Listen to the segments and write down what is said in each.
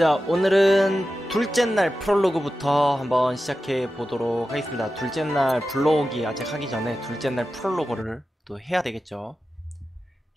자 오늘은 둘째 날 프롤로그부터 한번 시작해 보도록 하겠습니다. 둘째 날 블로기 아직 하기 전에 둘째 날 프롤로그를 또 해야 되겠죠?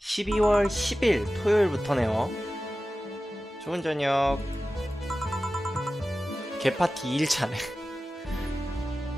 12월 10일 토요일부터네요. 좋은 저녁. 개파티 2일차네.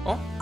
어?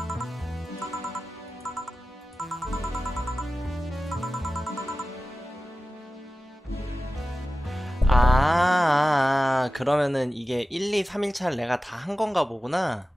그러면은 이게 1, 2, 3일차를 내가 다 한 건가 보구나.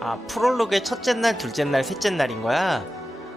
아, 프롤로그의 첫째 날, 둘째 날, 셋째 날인 거야?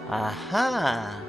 아하.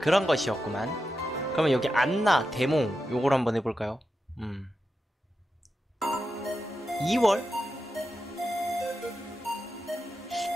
그런 것이었구만. 그러면 여기 안나, 데몽, 요걸 한번 해볼까요? 음. 2월?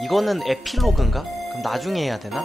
이거는 에필로그인가? 그럼 나중에 해야 되나?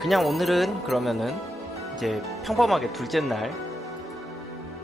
그냥 오늘은 그러면은 이제 평범하게 둘째 날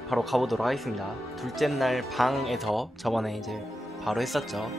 바로 가보도록 하겠습니다. 둘째 날 방에서 저번에 이제 바로 했었죠.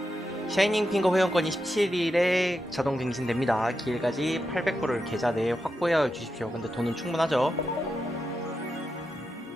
샤이닝 핑거 회원권이 17일에 자동 갱신됩니다. 기일까지 800불을 계좌 내에 확보해 주십시오. 근데 돈은 충분하죠?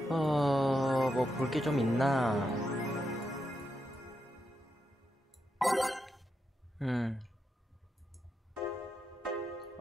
어... 뭐 볼 게 좀 있나 음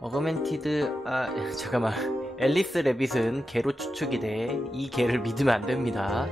augmented 아 잠깐만. Alice Rabbit은 개로 추측이 돼. 이 개를 믿으면 안 됩니다.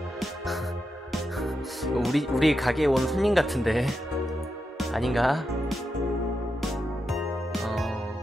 우리 우리 가게에 온 손님 같은데. 아닌가? 어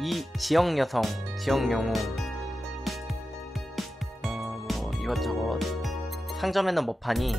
이 지역 여성 지역 영웅. 이것저것. 상점에는 뭐 파니?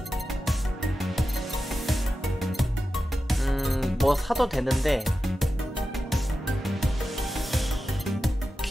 음 뭐 사도 되는데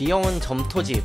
귀여운 점토집.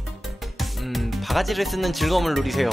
음 바가지를 쓰는 즐거움을 누리세요.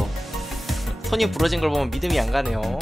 손이 부러진 걸 보면 믿음이 안 가네요.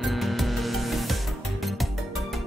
음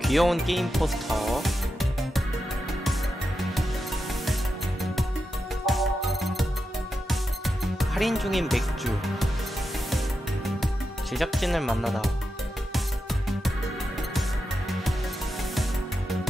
귀여운 게임 포스터. 할인 중인 맥주. 제작진을 만나다.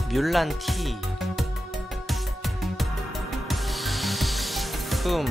뮬란 티 흠,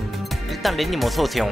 일단 렌님 어서오세요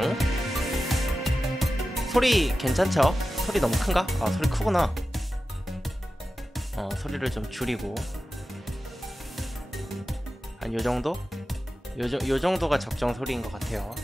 소리 괜찮죠? 소리 너무 큰가? 아 소리 크구나 어 소리를 좀 줄이고 한 요정도? 요, 요정도가 적정 소리인 것 같아요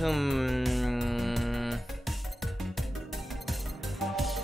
음...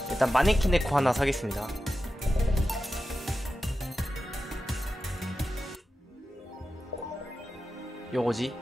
일단 마네킹 네코 하나 사겠습니다 요거지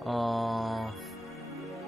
어...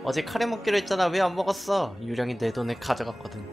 어제 카레 먹기로 했잖아 왜 안 먹었어 유령이 내 돈을 가져갔거든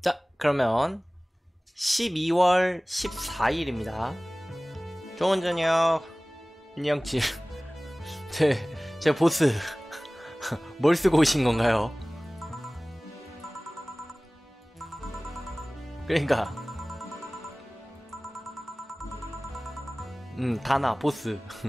자 그러면 12월 14일입니다. 좋은 저녁. 안녕지. 제, 제 보스. 뭘 쓰고 오신 건가요? 그러니까. 음, 다나, 보스.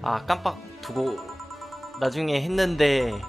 아, 깜빡 두고 나중에 했는데,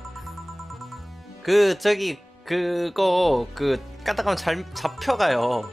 그, 저기, 그거, 그, 까다가면 잘 잡혀가요.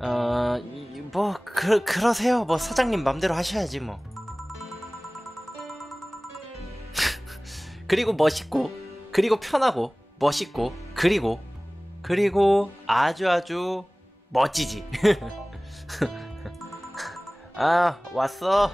어, 뭐, 그, 그러세요. 뭐, 사장님 맘대로 하셔야지, 뭐. 그리고 멋있고, 그리고 편하고, 멋있고, 그리고, 그리고 아주 아주 멋지지. 아, 왔어.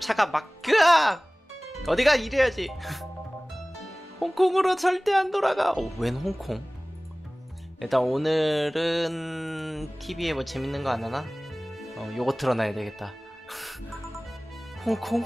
차가 막, 끄악! 어디가 이래야지. 홍콩으로 절대 안 돌아가. 어, 웬 홍콩? 일단 오늘은 TV에 뭐 재밌는 거 안 하나? 어, 요거 틀어놔야 되겠다. 홍콩?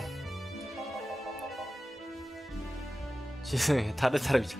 죄송해요. 다른 사람이죠.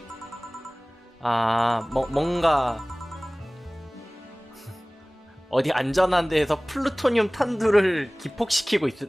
아, 뭐, 뭔가 어디 안전한 데에서 플루토늄 탄두를 기폭시키고 있어.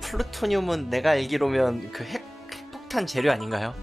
플루토늄은 내가 알기로면 그 핵, 핵폭탄 재료 아닌가요?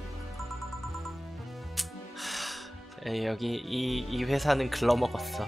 에, 여기 이, 이 회사는 글러먹었어.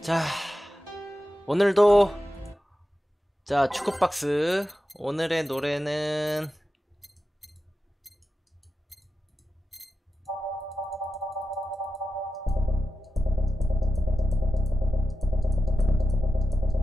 자, 오늘도 자 축구박스. 오늘의 노래는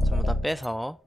전부 다 빼서.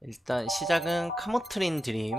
일단 시작은 카모트린 드림.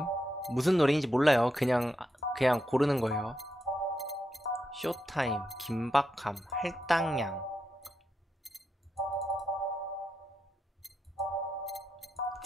무슨 노래인지 몰라요. 그냥 그냥 고르는 거예요. 쇼타임 김박함 할당량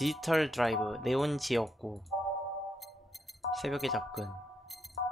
디지털 드라이브 네온 지역구. 새벽의 접근.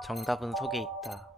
정답은 속에 있다.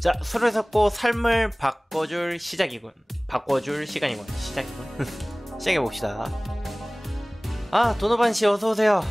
자 술을 섞고 삶을 바꿔줄 시작이군. 바꿔줄 시간이군. 시작이군. 시작해봅시다. 아 도노반씨 어서오세요.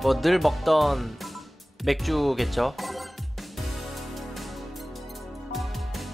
뭐 늘 먹던 맥주겠죠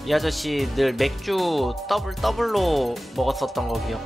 이 아저씨 늘 맥주 더블 더블로 먹었었던 거 기억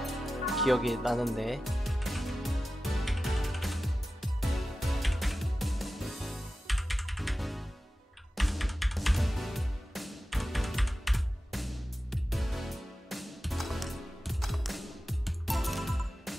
기억이 나는데.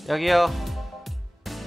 여기요.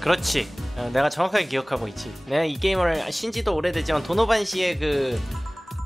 그렇지. 어, 내가 정확하게 기억하고 있지. 내가 이 게임을 신지도 오래됐지만 도노반 씨의 그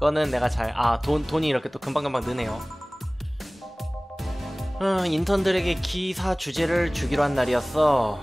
그거는 내가 잘, 아, 돈, 돈이 이렇게 또 금방금방 느네요. 어, 인턴들에게 기사 주제를 주기로 한 날이었어.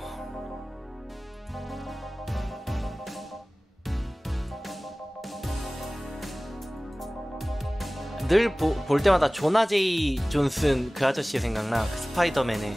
늘 볼 때마다 조나 제이 존슨 그 아저씨 생각나. 그 스파이더맨에.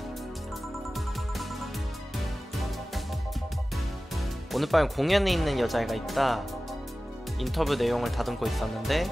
오늘 밤에 공연에 있는 여자애가 있다. 인터뷰 내용을 다듬고 있었는데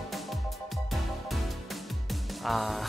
아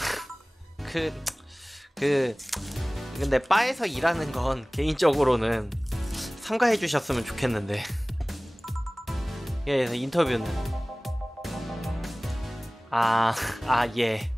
그그 근데 바에서 일하는 건 개인적으로는 삼가해 주셨으면 좋겠는데. 예 인터뷰는. 아 아 예.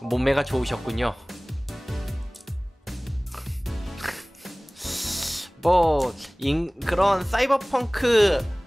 몸매가 좋으셨군요. 뭐 인, 그런 사이버펑크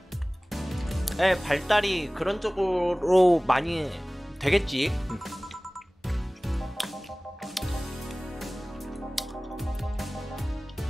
의 발달이 그런 쪽으로 많이 되겠지.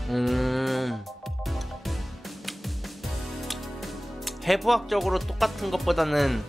음. 해부학적으로 똑같은 것보다는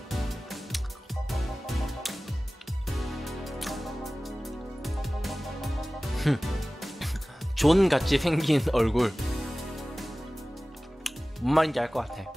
존 같이 생긴 얼굴. 뭔 말인지 알 것 같아.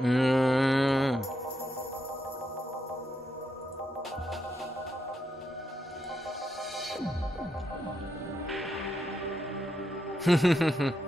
음. 어.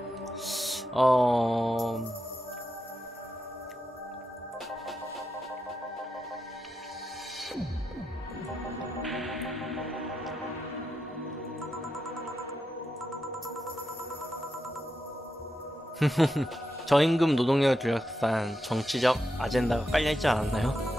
저임금 노동력을 둘러싼 정치적 아젠다가 깔려있지 않았나요?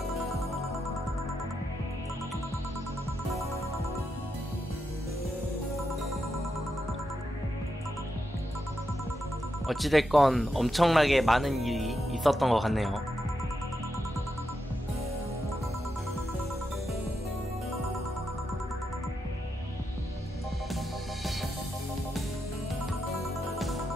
어찌됐건 엄청나게 많은 일이 있었던 것 같네요.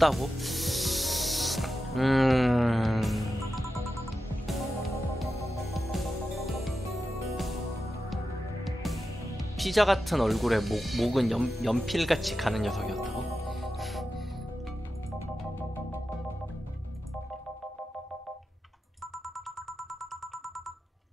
없다고? 음... 피자 같은 얼굴에 목, 목은 연, 연필같이 가는 녀석이었다고?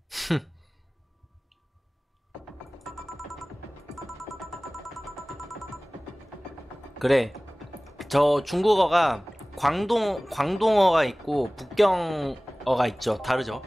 그래 저 중국어가 광동 광동어가 있고 북경어가 있죠. 다르죠.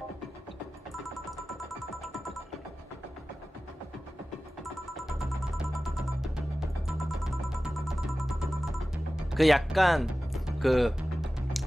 그 약간 그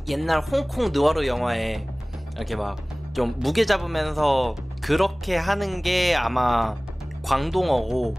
옛날 홍콩 느와르 영화에 이렇게 막 좀 무게 잡으면서 그렇게 하는 게 아마 광동어고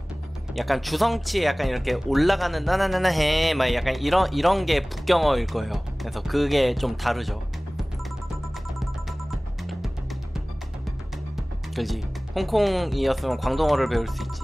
약간 주성치에 약간 이렇게 올라가는 나나나나 해 막 약간 이런 이런 게 북경어일 거예요. 그래서 그게 좀 다르죠. 그지? 홍콩이었으면 광동어를 배울 수 있지.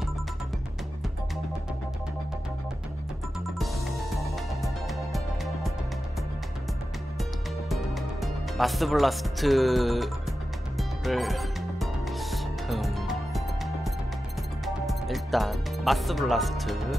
마스 블라스트를 일단 마스 블라스트는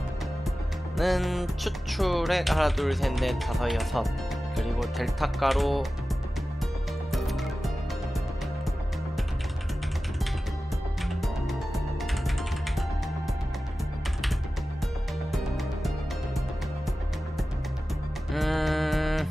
추출액 하나 둘 셋 넷 다섯 여섯 그리고 델타 가루 음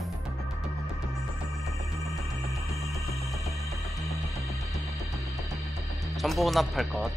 전부 혼합할 것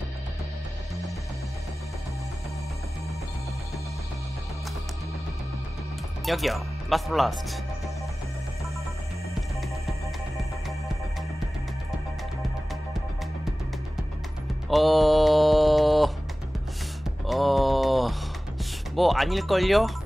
여기요 마스 블라스트 어... 어... 뭐 아닐걸요?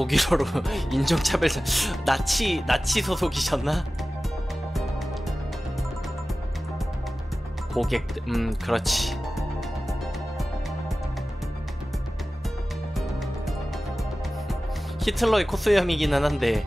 독일어로 인종차별자 나치 나치 소속이셨나? 고객들 음 그렇지 히틀러의 코스염이기는 한데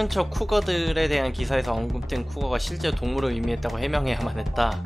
근처 쿠거들에 대한 기사에서 언급된 쿠거가 실제 동물을 의미했다고 해명해야만 했다.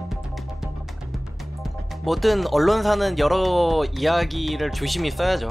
뭐든 언론사는 여러 이야기를 조심히 써야죠.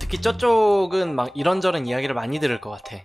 특히 저쪽은 막 이런저런 이야기를 많이 들을 것 같아.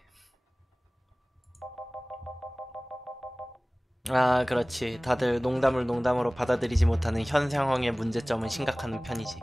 아, 그렇지. 다들 농담을 농담으로 받아들이지 못하는 현 상황의 문제점은 심각한 편이지.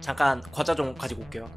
잠깐 과자 좀 가지고 올게요.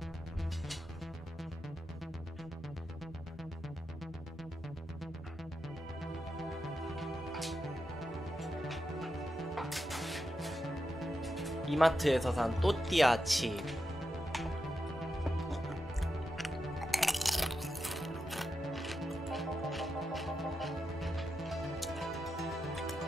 이마트에서 산 또띠아 칩.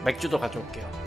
맥주도 가져올게요.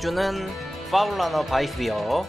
맥주는 파울라너 바이스비어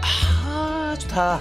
아 좋다.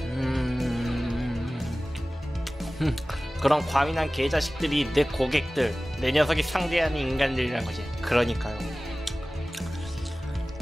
음... 흠, 그런 과민한 개자식들이 내 고객들 내 녀석이 상대하는 인간들이란 거지. 그러니까요.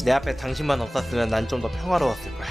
내 앞에 당신만 없었으면 난 좀 더 평화로웠을 거야.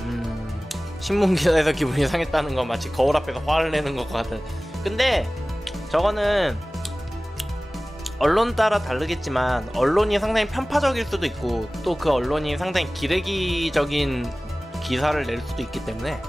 음, 신문 기사에서 기분이 상했다는 건 마치 거울 앞에서 화를 내는 것 같은. 근데 저거는 언론 따라 다르겠지만 언론이 상당히 편파적일 수도 있고 또 그 언론이 상당히 기레기적인 기사를 낼 수도 있기 때문에.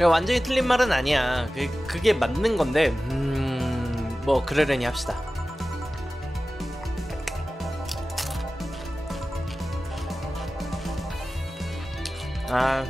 완전히 틀린 말은 아니야. 그, 그게 맞는 건데 음 뭐 그러려니 합시다. 아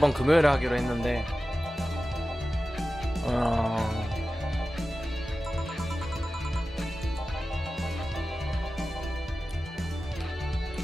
저번 금요일에 하기로 했는데 어...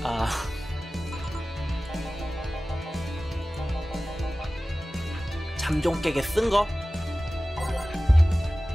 아 잠좀 깨게 쓴 거?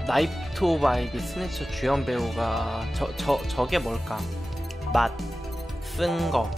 나이트 오브 아이비 스네처 주연 배우가 저, 저, 저게 뭘까? 맛, 쓴 거.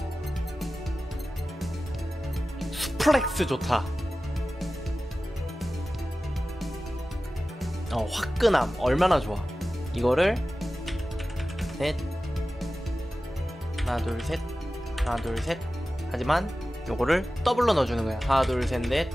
Suplex 좋다. 어, 화끈함. 얼마나 좋아. 이거를, 셋. 하나, 둘, 셋. 하나, 둘, 셋. 하지만, 요거를 더블로 넣어주는 거야. 하나, 둘, 셋, 넷.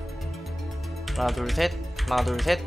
하나, 둘, 셋. 하나, 둘, 셋.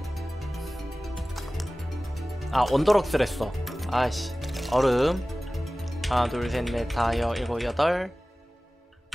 아 언더럭스를 했어 아씨 얼음 하나 둘 셋 넷 다여 일곱 여덟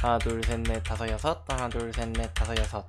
하나 둘 셋 넷 다섯 여섯. 하나 둘 셋 넷 다섯 여섯.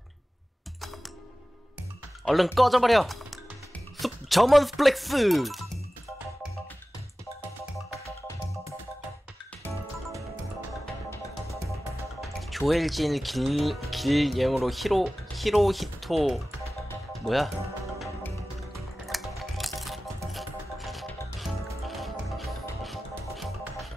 얼른 꺼져버려. 스, 점원 스플렉스. 조엘진 길, 길예으로 히로 히로히토. 뭐야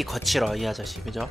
입이 거칠어 이 아저씨. 그죠?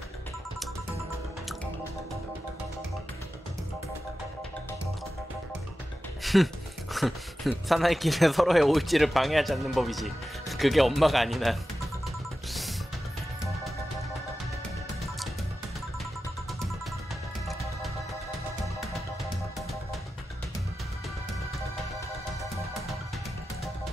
사나이 길에 서로의 올지를 방해하지 않는 법이지. 그게 엄마가 아니나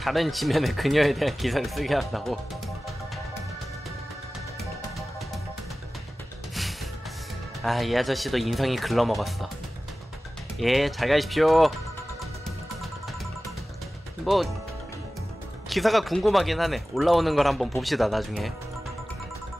다른 지면에 그녀에 대한 기사를 쓰게 한다고 아 이 아저씨도 인성이 글러먹었어. 예 잘 가십시오. 뭐 기사가 궁금하긴 하네. 올라오는 걸 한번 봅시다 나중에.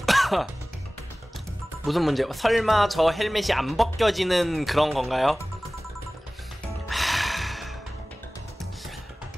무슨 문제? 설마 저 헬멧이 안 벗겨지는 그런 건가요?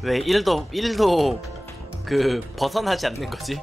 왜 1도 1도 그 벗어나지 않는 거지?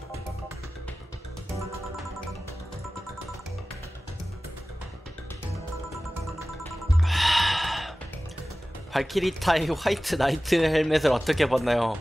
발키리 타이 화이트 나이트 헬멧을 어떻게 벗나요?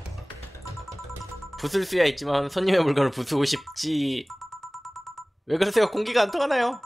부술 수야 있지만 손님의 물건을 부수고 싶지 왜 그러세요? 공기가 안 통하나요?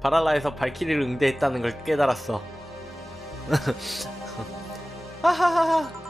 바랄라에서 발키리를 응대했다는 걸 깨달았어 하하하하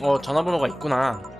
어 전화번호가 있구나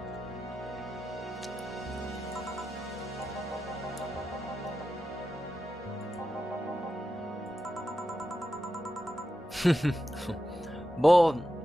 뭐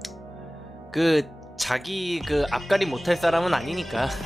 그 자기 그 앞가림 못할 사람은 아니니까.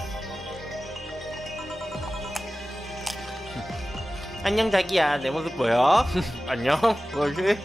안녕 자기야. 내 모습 보여. 안녕. 뭐지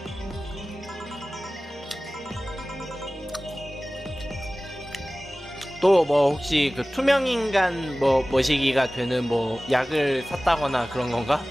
또 뭐 혹시 그 투명 인간 뭐 머시기가 되는 뭐 약을 샀다거나 그런 건가?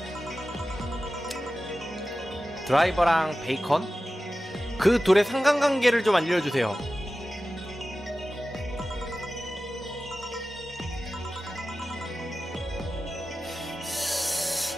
드라이버랑 베이컨? 그 둘의 상관관계를 좀 알려주세요.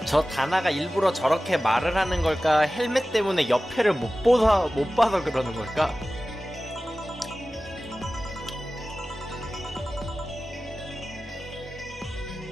저 다나가 일부러 저렇게 말을 하는 걸까? 헬멧 때문에 옆에를 못 봐서 못 봐서 그러는 걸까?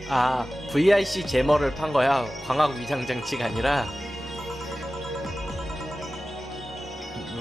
아, VIC 제머를 판 거야. 광학 위장 장치가 아니라.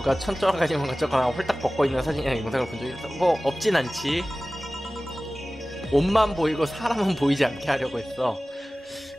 누가 천쩌라가지만 어쩌거나 홀딱 벗고 있는 사진이나 영상을 본 적이 있어? 뭐, 없진 않지. 옷만 보이고 사람은 보이지 않게 하려고 했어.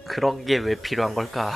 그런 게 왜 필요한 걸까?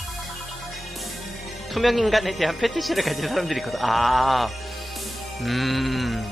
투명 인간에 대한 패티시를 가진 사람들이 있거든. 아, 음.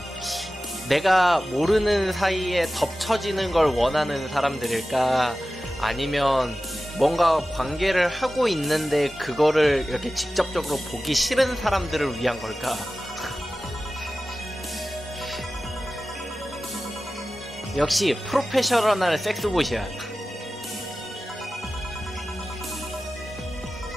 내가 모르는 사이에 덮쳐지는 걸 원하는 사람들일까? 아니면 뭔가 관계를 하고 있는데 그거를 이렇게 직접적으로 보기 싫은 사람들을 위한 걸까? 역시 프로페셔널한 섹스봇이야.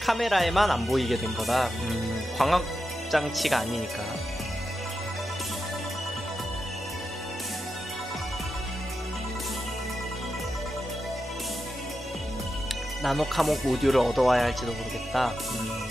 카메라에만 안 보이게 된 거다. 음, 광학 장치가 아니니까. 나노 카목 모듈을 얻어와야 할지도 모르겠다. 음.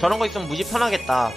저런 거 있으면 무지 편하겠다.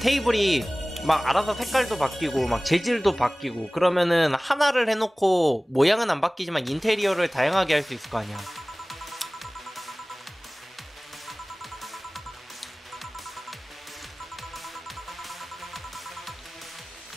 테이블이 막 알아서 색깔도 바뀌고 막 재질도 바뀌고 그러면은 하나를 해놓고 모양은 안 바뀌지만 인테리어를 다양하게 할 수 있을 거 아니야.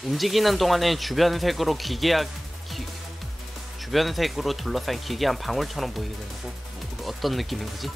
움직이는 동안에 주변색으로 기계야 기, 주변색으로 둘러싸인 기괴한 방울처럼 보이게 되는 거고 뭐, 어떤 느낌인 거지?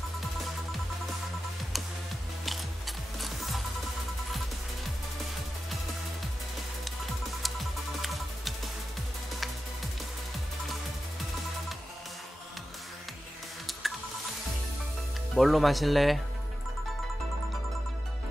뭘로 마실래?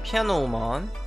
Piano Woman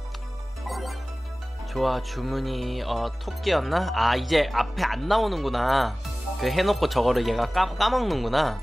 좋아 주문이 어 토끼였나? 아 이제 앞에 안 나오는구나. 그 해놓고 저거를 얘가 까, 까먹는구나.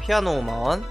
Piano Woman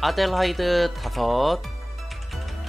아델하이드 다섯.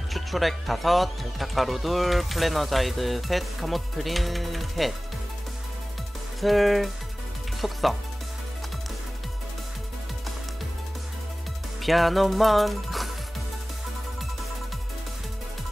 추출액 다섯. 델타가루 둘. 플래너자이드 셋. 카모트린 셋슬 숙성. 피아노먼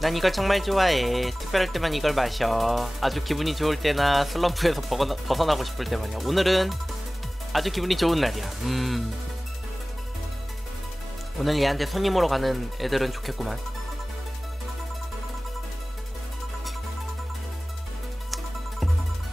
난 이걸 정말 좋아해. 특별할 때만 이걸 마셔. 아주 기분이 좋을 때나 슬럼프에서 벗어나, 벗어나고 싶을 때 말이야. 오늘은 아주 기분이 좋은 날이야. 음. 오늘 얘한테 손님으로 가는 애들은 좋겠구만.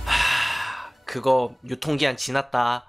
하... 그거 유통기한 지났다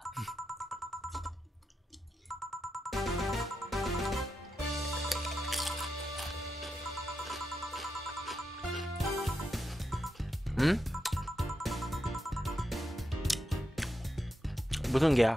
무슨 개야?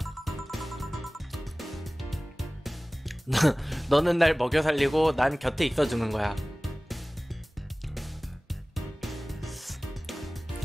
너는 날 먹여 살리고 난 곁에 있어 주는 거야.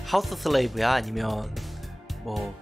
하우스 슬레이브야? 아니면 뭐,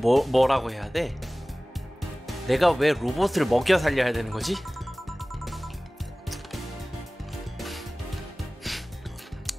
뭐 뭐라고 해야 돼? 내가 왜 로봇을 먹여 살려야 되는 거지?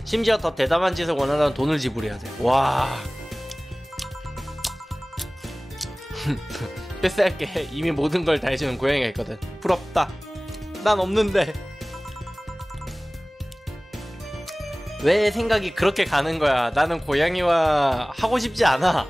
심지어 더 대담한 짓을 원한다면 돈을 지불해야 돼. 와. 뺏쌀게 이미 모든 걸 다 해주는 고양이가 있거든. 부럽다. 난 없는데. 왜 생각이 그렇게 가는 거야? 나는 고양이와 하고 싶지 않아.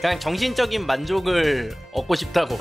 그냥 정신적인 만족을 얻고 싶다고.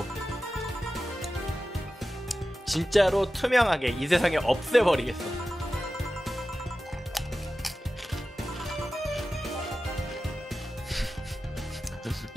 진짜로 투명하게 이 세상에 없애버리겠어.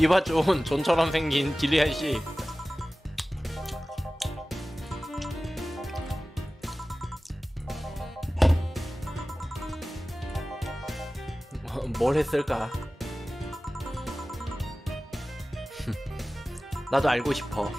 이봐 좋은 존처럼 생긴 길리안 씨. 뭘 했을까? 나도 알고 싶어.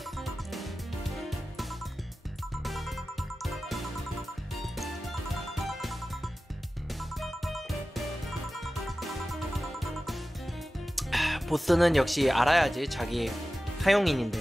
보스는 역시 알아야지 자기 사용인인데.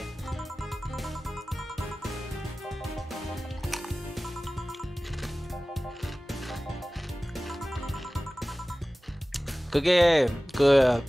그게 그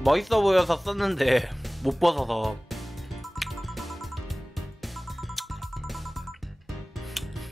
멋있어 보여서 썼는데 못 벗어서.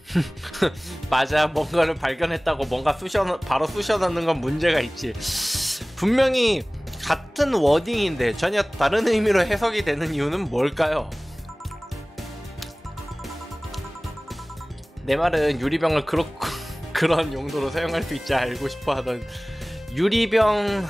맞아 뭔가를 발견했다고 뭔가 쑤셔 바로 쑤셔 넣는 건 문제가 있지. 분명히 같은 워딩인데 전혀 다른 의미로 해석이 되는 이유는 뭘까요? 내 말은 유리병을 그렇 그런 용도로 사용할 수 있지 알고 싶어 하던 유리병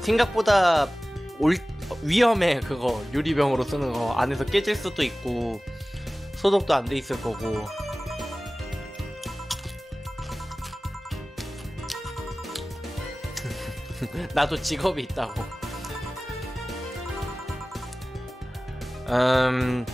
생각보다 올 위험해 그거. 유리병으로 쓰는 거. 안에서 깨질 수도 있고 소독도 안 돼 있을 거고 나도 직업이 있다고. 음,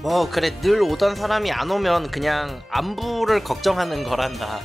뭐 그래 늘 오던 사람이 안 오면 그냥 안부를 걱정하는 거란다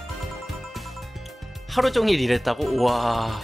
하루 종일 일했다고? 우와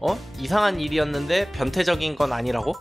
어? 이상한 일이었는데 변태적인 건 아니라고?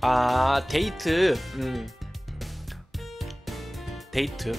아 데이트 음 데이트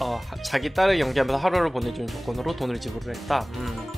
어 하- 자기 딸을 연기하면서 하루를 보내주는 조건으로 돈을 지불을 했다 음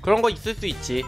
그런 거 있을 수 있지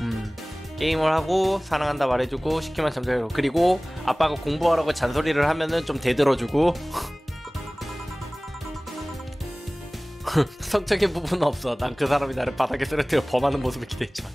음 게임을 하고 사랑한다 말해주고 시키면 잠자고 그리고 아빠가 공부하라고 잔소리를 하면은 좀 대들어주고 성적인 부분은 없어. 난 그 사람이 나를 바닥에 쓰러뜨려 범하는 모습을 기대했지만.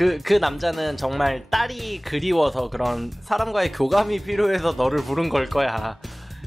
그, 그 남자는 정말 딸이 그리워서 그런 사람과의 교감이 필요해서 너를 부른 걸 거야.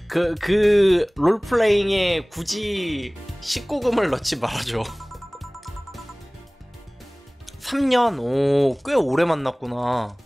그, 그 롤플레잉에 굳이 19금을 넣지 말아줘. 3년? 오, 꽤 오래 만났구나.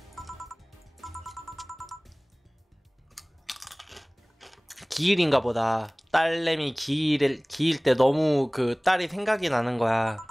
기일인가 보다. 딸내미 기일, 기일 때 너무 그 딸이 생각이 나는 거야.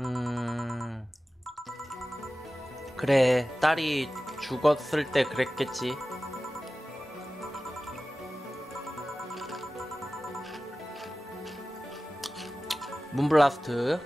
음. 그래, 딸이 죽었을 때 그랬겠지. Moonblast.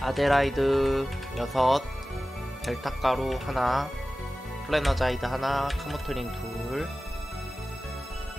아델하이드 6 델타가루 하나 플래너자이드 하나 카모트린 둘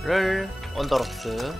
을 언더럭스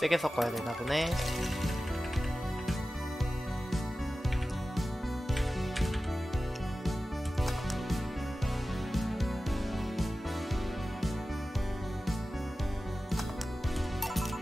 세게 섞어야 되나 보네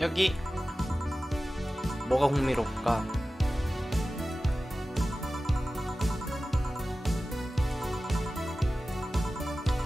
여기 뭐가 흥미롭을까?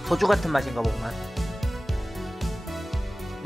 소주 같은 맛인가 보구만.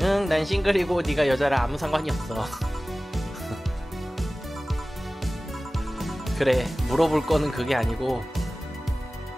응, 난 싱글이고 네가 여자라 아무 상관이 없어. 그래, 물어볼 거는 그게 아니고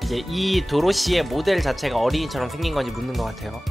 이제 이 도로시의 모델 자체가 어린이처럼 생긴 건지 묻는 것 같아요.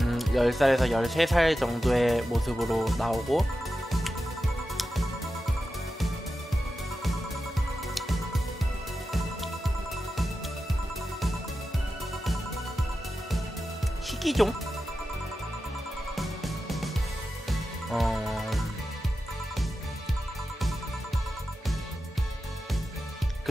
음, 10살에서 13살 정도의 모습으로 나오고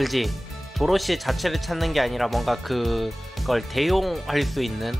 그지. 도로시 자체를 찾는 게 아니라 뭔가 그걸 대용할 수 있는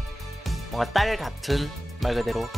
뭔가 딸 같은 말 그대로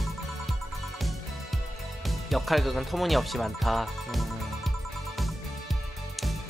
역할극은 터무니없이 많다. 음,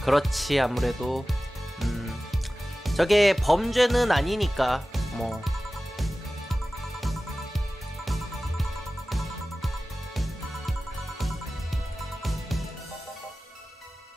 그렇지 아무래도. 음, 저게 범죄는 아니니까 뭐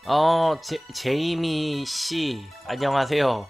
어, 제, 제이미 씨, 안녕하세요.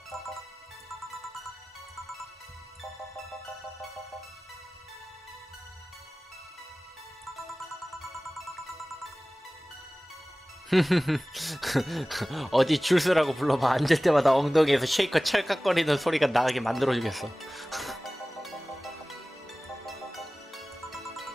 어디 줄 서라고 불러봐. 앉을 때마다 엉덩이에서 쉐이커 찰칵거리는 소리가 나게 만들어주겠어.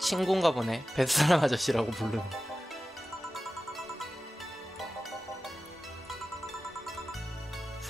친구인가 보네. 뱃사람 아저씨라고 부르는.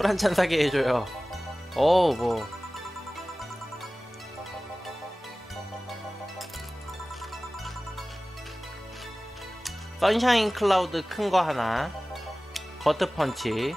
술 한 잔 사게 해줘요. 어, 뭐. 선샤인 클라우드 큰 거 하나. 버트 펀치.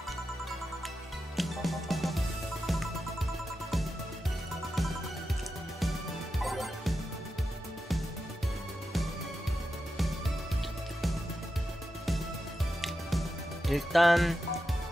일단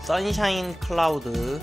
선샤인 클라우드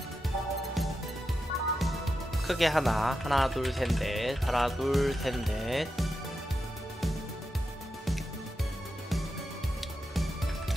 크게 하나 하나 둘 셋 넷 하나 둘 셋 넷.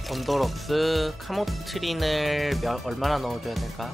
on the rocks 카모트린을 몇, 얼마나 넣어줘야 될까?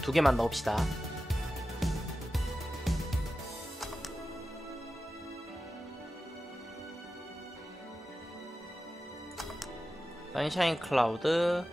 두 개만 넣읍시다. Sunshine Cloud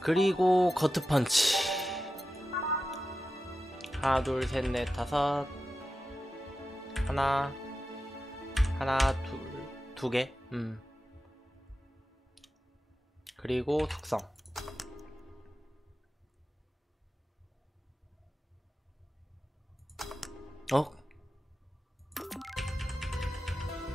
그리고 Gut Punch. 하나 둘 셋 넷 다섯. 하나 하나 둘두개? 음. 그리고 특성. 어?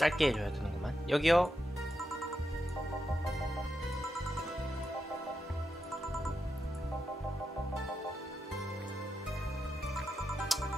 짧게 해줘야 되는구만. 여기요.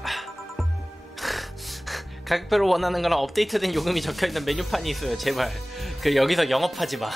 가격표를 원하는 거랑 업데이트된 요금이 적혀있는 메뉴판이 있어요 제발. 그 여기서 영업하지 마.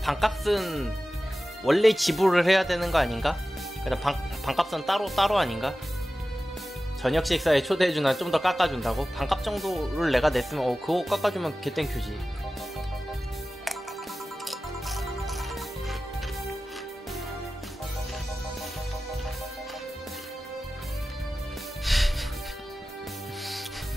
반값은 원래 지불을 해야 되는 거 아닌가? 그냥 반, 반값은 따로 따로 아닌가? 저녁 식사에 초대해주나 좀 더 깎아준다고? 반값 정도를 내가 냈으면 어 그거 깎아주면 개땡큐지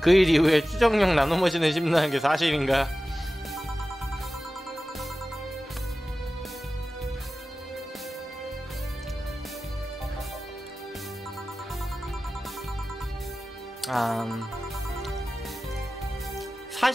그 일 이후에 추정용 나노머신을 심는다는 게 사실인가?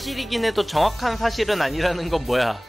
사실이긴 해도 정확한 사실은 아니라는 건 뭐야?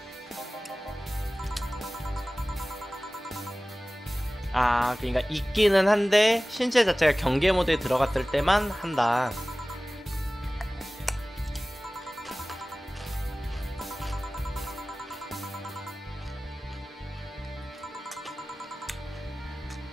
아, 그러니까 있기는 한데 신체 자체가 경계 모드에 들어갔을 때만 한다.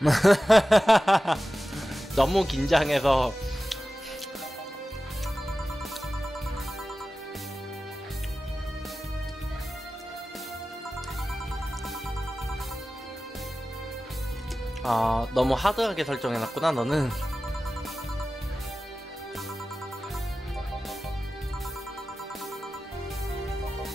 너무 긴장해서 아 너무 하드하게 설정해놨구나 너는.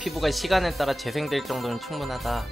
피부가 시간에 따라 재생될 정도는 충분하다.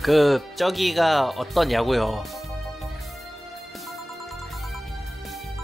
그 저기가 어떠냐고요?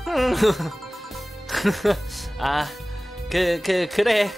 아그 그 그래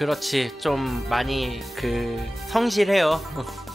그렇지. 좀 많이 그 성실해요.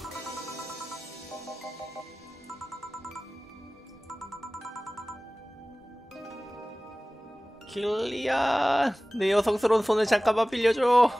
길리야 내 여성스러운 손을 잠깐만 빌려줘.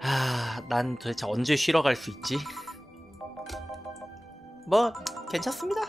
아난 도대체 언제 쉬러 갈 수 있지? 뭐 괜찮습니다.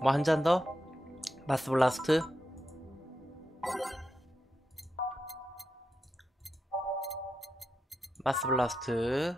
뭐 한 잔 더? 마스 블라스트 마스 블라스트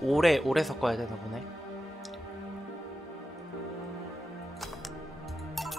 오래 오래 섞어야 되나 보네.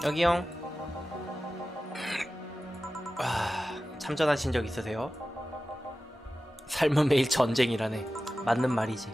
여기요 참전하신 적 있으세요? 삶은 매일 전쟁이라네. 맞는 말이지.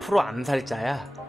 프로 암살자야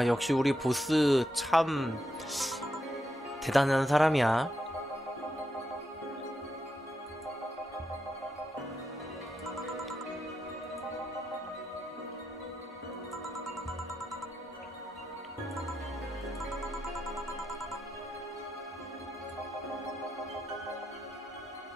야, 역시 우리 보스 참 대단한 사람이야.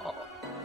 어,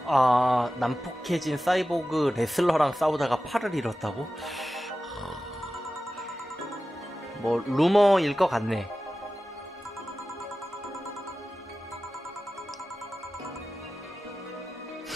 아, 난폭해진 사이보그 레슬러랑 싸우다가 팔을 잃었다고? 뭐 루머일 것 같네.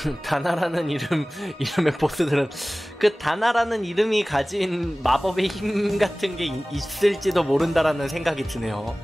다나라는 이름 이름의 보스들은 그 다나라는 이름이 가진 마법의 힘 같은 게 이- 있을지도 모른다라는 생각이 드네요.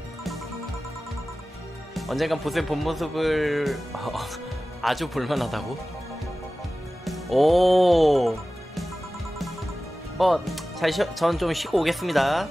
언젠간 보스의 본 모습을 어, 아주 볼만하다고? 오. 뭐, 잘 쉬어, 전좀 쉬고 오겠습니다.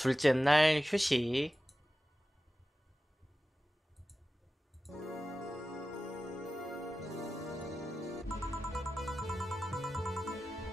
둘째 날 휴식.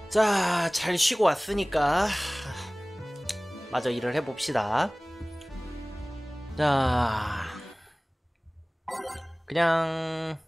자, 잘 쉬고 왔으니까 마저 일을 해봅시다. 자, 그냥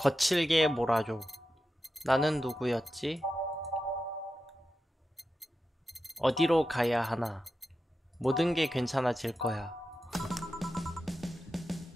거칠게 몰아줘. 나는 누구였지? 어디로 가야 하나? 모든 게 괜찮아질 거야.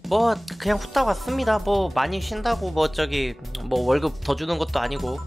뭐 그냥 후딱 왔습니다. 뭐 많이 쉰다고 뭐 저기 뭐 월급 더 주는 것도 아니고.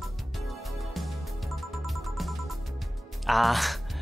아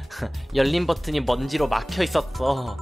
열린 버튼이 먼지로 막혀 있었어.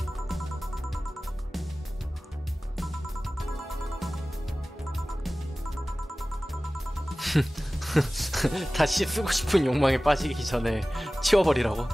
다시 쓰고 싶은 욕망에 빠지기 전에 치워버리라고.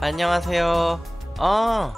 안녕하세요. 어.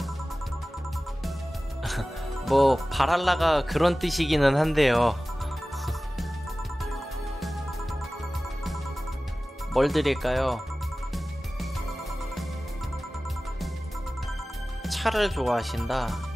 뭐 바랄라가 그런 뜻이기는 한데요. 뭘 드릴까요? 차를 좋아하신다.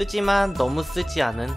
쓰지만 너무 쓰지 않은.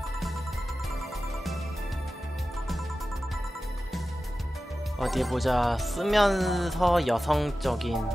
어디 보자. 쓰면서 여성적인.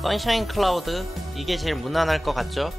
Sunshine Cloud 이게 제일 무난할 것 같죠?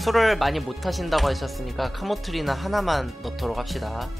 술을 많이 못 하신다고 하셨으니까 카모트린 하나만 넣도록 합시다.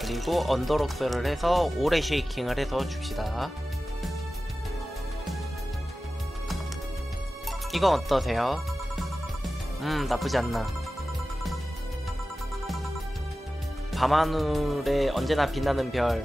그리고 on the rocks를 해서 오래 shaking을 해서 줍시다 이건 어떠세요? 음 나쁘지 않나. 밤하늘에 언제나 빛나는 별.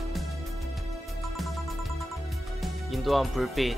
인도한 불빛.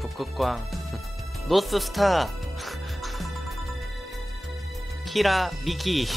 북극광. 노스스타. 키라 미키.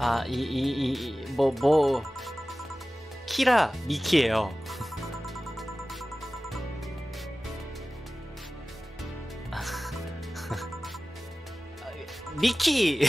아 이 이 이 뭐 뭐. 키라 미키예요 미키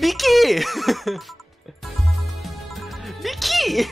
미키 미키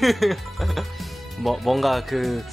뭐 뭔가 그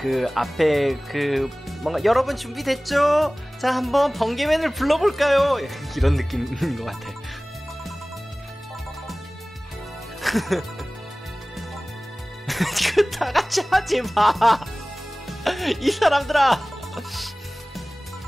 그 앞에 그 뭔가 여러분 준비됐죠? 자 한번 번개맨을 불러볼까요? 이런 느낌인 것 같아. 그 다 같이 하지 마. 이 사람들아.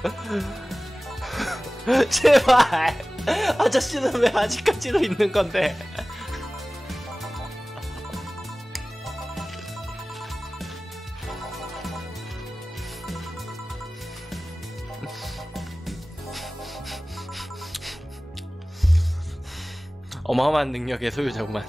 제발. 아저씨는 왜 아직까지도 있는 건데? 어마어마한 능력의 소유자구만.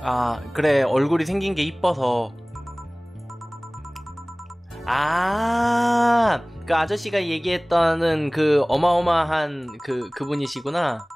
아 그래. 얼굴이 생긴 게 이뻐서 아, 그 아저씨가 얘기했다는 그 어마어마한 그 그분이시구나.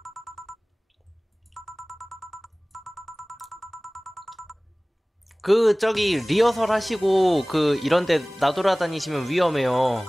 그 저기 리허설 하시고 그 이런 데 나돌아다니시면 위험해요.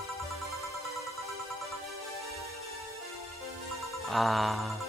아.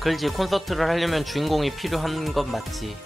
그렇지 콘서트를 하려면 주인공이 필요한 건 맞지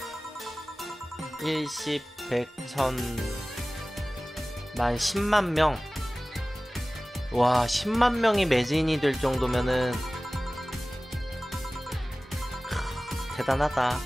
1, 10, 100, 1000, 만 10만 명 와 10만 명이 매진이 될 정도면은 크, 대단하다.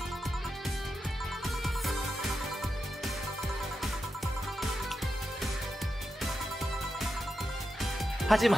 하지마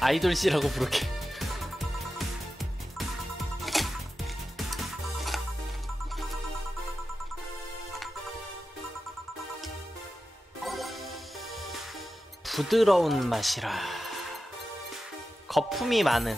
아이돌 씨라고 부를게. 부드러운 맛이라. 거품이 많은.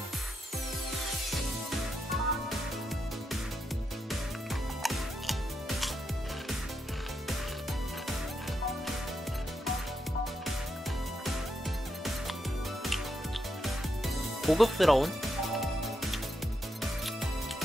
고급스러운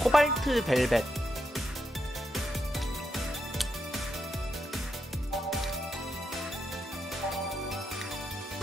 코발트 벨벳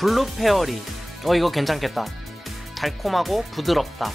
Blue Fairy. 어 이거 괜찮겠다. 달콤하고 부드럽다.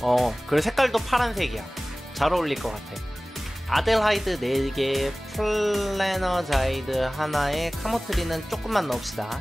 어 그리고 색깔도 파란색이야. 잘 어울릴 것 같아. 아델하이드 4개 플래너자이드 하나에 카모트린은 조금만 넣읍시다.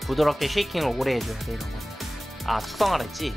부드럽게 shaking을 오래 해줘야 돼 이런 거는 아 숙성하라 했지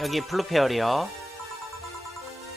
여기 블루페어리요.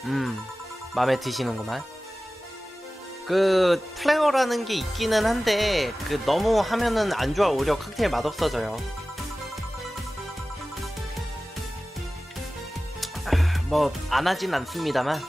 음, 마음에 드시는구만. 그 플레어라는 게 있기는 한데 그 너무 하면은 안 좋아 오히려 칵테일 맛없어져요. 뭐 안 하진 않습니다만.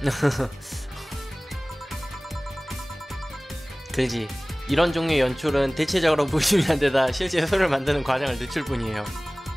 그지. 이런 종류의 연출은 대체적으로 무심히 안 되다 실제 소를 만드는 과정을 늦출 뿐이에요.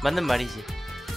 맞는 말이지.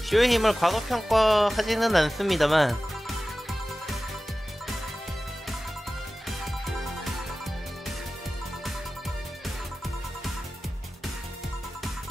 쇼의 힘을 과거평가하지는 않습니다만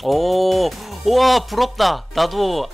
오, 우와 부럽다. 나도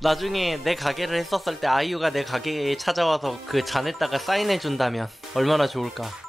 나중에 내 가게를 했었을 때 아이유가 내 가게에 찾아와서 그 잔에다가 사인해 준다면 얼마나 좋을까.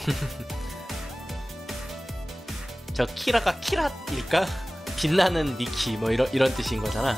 저 키라가 키라일까? 빛나는 니키 뭐 이런 이런 뜻인 거잖아.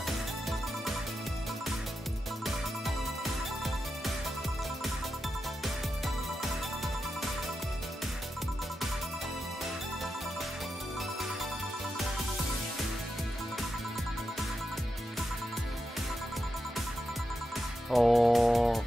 어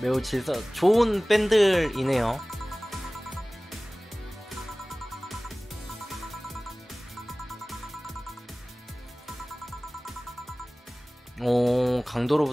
매우 질서 좋은 밴드이네요.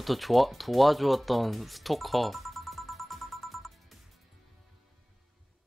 오, 강도로부터 좋아, 도와주었던 스토커.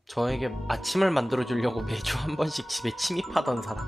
저에게 아침을 만들어 주려고 매주 한 번씩 집에 침입하던 사람.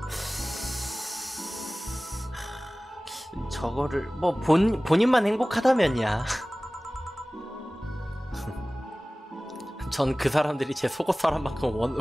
저거를 뭐 본 본인만 행복하다면야. 전 그 사람들이 제 속옷 사람만큼 원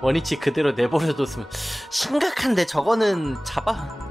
원위치 그대로 내버려뒀으면 심각한데 저거는 잡아.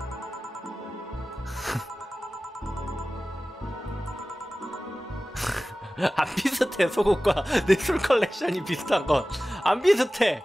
안 비슷해. 속옷과 내 술 컬렉션이 비슷한 건 안 비슷해.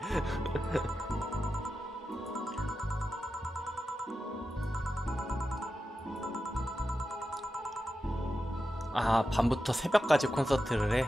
아 밤부터 새벽까지 콘서트를 해?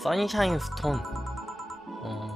써니샤인 스톤 어...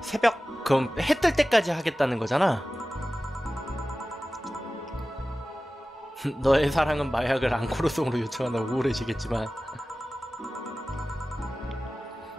새벽 그럼 해 뜰 때까지 하겠다는 거잖아 너의 사랑은 마약을 앙코르송으로 요청한다 우울해지겠지만.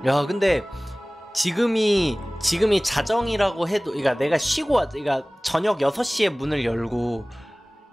야 근데 지금이 지금이 자정이라고 해도 그러니까 내가 쉬고 왔 그러니까 저녁 6시에 문을 열고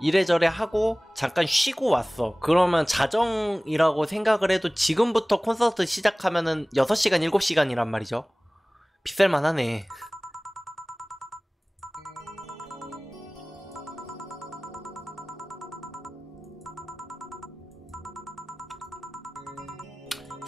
이래저래 하고 잠깐 쉬고 왔어. 그러면 자정이라고 생각을 해도 지금부터 콘서트 시작하면은 6시간 7시간이란 말이죠. 비쌀만 하네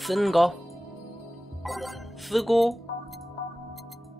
쓴 거, 쓰고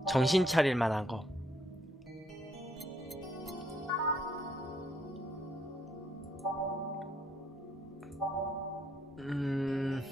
정신 차릴 만한 거. 음.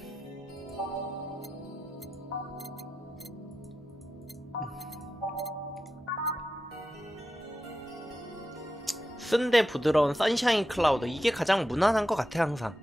쓴데 부드러운 선샤인 클라우드 이게 가장 무난한 것 같아 항상.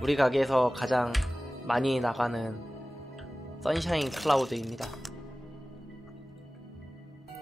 우리 가게에서 가장 많이 나가는 선샤인 클라우드입니다.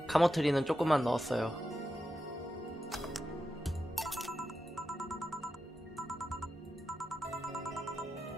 카모트리는 조금만 넣었어요.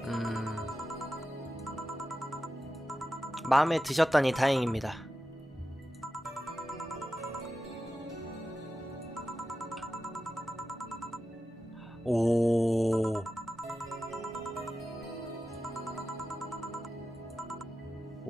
음... 마음에 드셨다니 다행입니다. 오.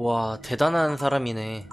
와, 대단한 사람이네.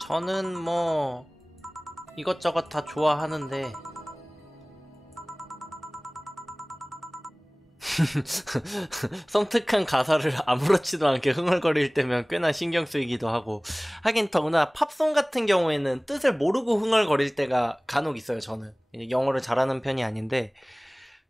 저는 뭐 이것저것 다 좋아하는데 섬뜩한 가사를 아무렇지도 않게 흥얼거릴 때면 꽤나 신경 쓰이기도 하고. 하긴 더구나 팝송 같은 경우에는 뜻을 모르고 흥얼거릴 때가 간혹 있어요 저는. 영어를 잘하는 편이 아닌데.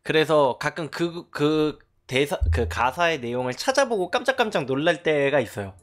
그래서 가끔 그, 그 대사, 그 가사의 내용을 찾아보고 깜짝깜짝 놀랄 때가 있어요.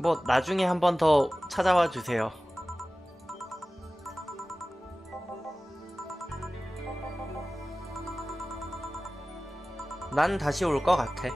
뭐 나중에 한 번 더 찾아와 주세요. 난 다시 올 것 같아.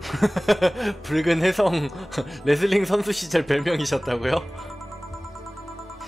붉은 혜성 레슬링 선수 시절 별명이셨다고요?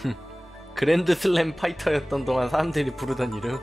그랜드 슬램 파이터였던 동안 사람들이 부르던 이름?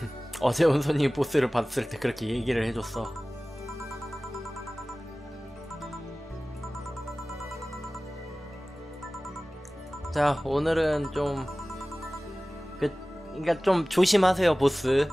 어제 원선이 보스를 봤을 때 그렇게 얘기를 해줬어. 자, 오늘은 좀, 그, 그니까 좀 조심하세요, 보스.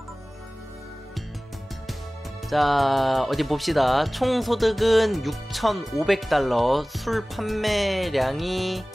자, 어디 봅시다. 총 소득은 6,500달러, 술 판매량이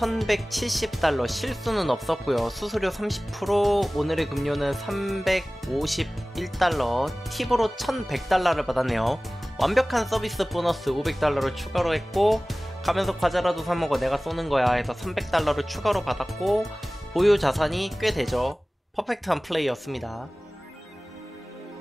1170달러 실수는 없었고요. 수수료 30% 오늘의 급료는 351달러 팁으로 1100달러를 받았네요. 완벽한 서비스 보너스 500달러를 추가로 했고 가면서 과자라도 사 먹어 내가 쏘는 거야 해서 300달러를 추가로 받았고 보유 자산이 꽤 되죠. 퍼펙트한 플레이였습니다.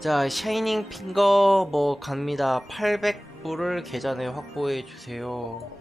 자 샤이닝 핑거 뭐 갑니다. 800불을 계좌 내 확보해 주세요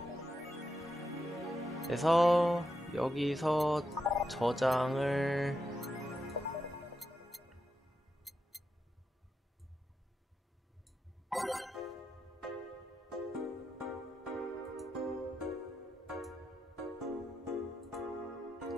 그래서 여기서 저장을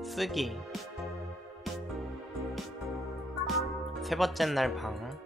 쓰기 세 번째 날 방.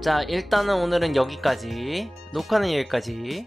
자, 일단은 오늘은 여기까지. 녹화는 여기까지.